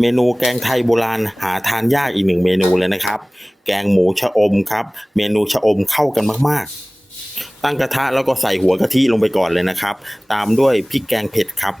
เมนูแกงไทยโบราณหาทานยากอีกหนึ่งเมนูเลยนะครับ แกงหมูชะอมครับ เมนูชะอมเข้ากันมาก ๆ ตั้งกระทะแล้วก็ใส่หัวกะทิลงไปก่อนเลยนะครับ ตามด้วยพริกแกงเผ็ดครับ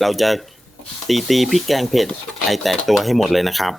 เราจะตีตีพริกแกงเผ็ดให้แตกตัวให้หมดเลยนะครับ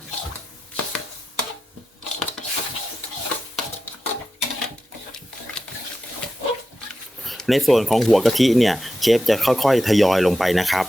ในส่วนของหัวกะทิเนี่ยเชฟจะค่อยๆ ทยอยลงไปนะครับ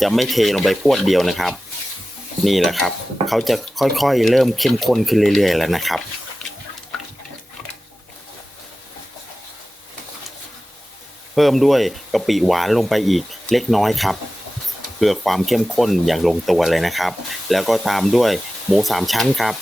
จะไม่เทลงไปพวดเดียวนะครับ นี่แหละครับ เขาจะค่อยๆ เริ่มเข้มข้นขึ้นเรื่อยๆแล้วนะครับ เพิ่มด้วยกะปิหวานลงไปอีกเล็กน้อยครับ เพื่อความเข้มข้นอย่างลงตัวเลยนะครับ แล้วก็ตามด้วยหมูสามชั้นครับ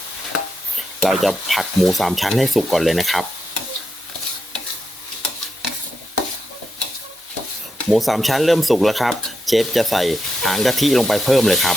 เราจะผัดหมูสามชั้นให้สุกก่อนเลยนะครับ หมูสามชั้นเริ่มสุกแล้วครับ เชฟจะใส่หางกะทิลงไปเพิ่มเลยครับ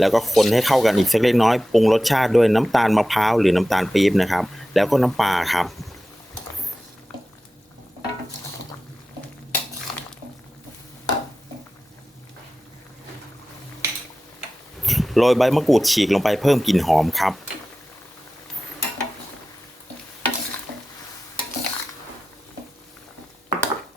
แล้วก็คนให้เข้ากันอีกสักเล็กน้อยปรุงรสชาติด้วยน้ำตาลมะพร้าวหรือน้ำตาลปี๊บนะครับ แล้วก็น้ำปลาครับโรยใบมะกรูดฉีกลงไปเพิ่มกลิ่นหอมครับ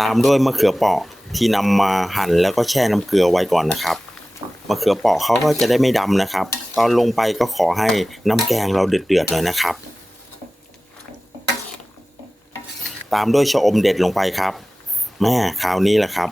ตามด้วยมะเขือเปราะที่นำมาหั่นแล้วก็แช่น้ำเกลือไว้ก่อนนะครับ มะเขือเปราะเขาก็จะได้ไม่ดำนะครับ ตอนลงไปก็ขอให้น้ำแกงเราเดือดๆหน่อยนะครับ ตามด้วยชะอมเด็ดลงไปครับ แม่คราวนี้แหละครับ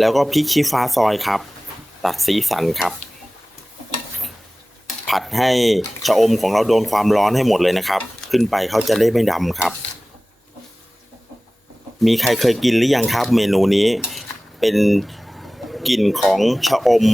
แล้วก็พริกชี้ฟ้าซอยครับ ตัดสีสันครับ ผัดให้ชะอมของเราโดนความร้อนให้หมดเลยนะครับ ขึ้นไปเขาจะได้ไม่ดำครับ มีใครเคยกินหรือยังครับ เมนูนี้เป็น กลิ่นของชะอม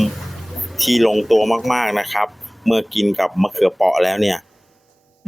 ที่ลงตัวมากๆนะครับ เมื่อกินกับมะเขือเปราะแล้วเนี่ย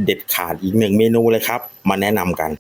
เด็ดขาดอีกหนึ่งเมนูเลยครับ มาแนะนำกัน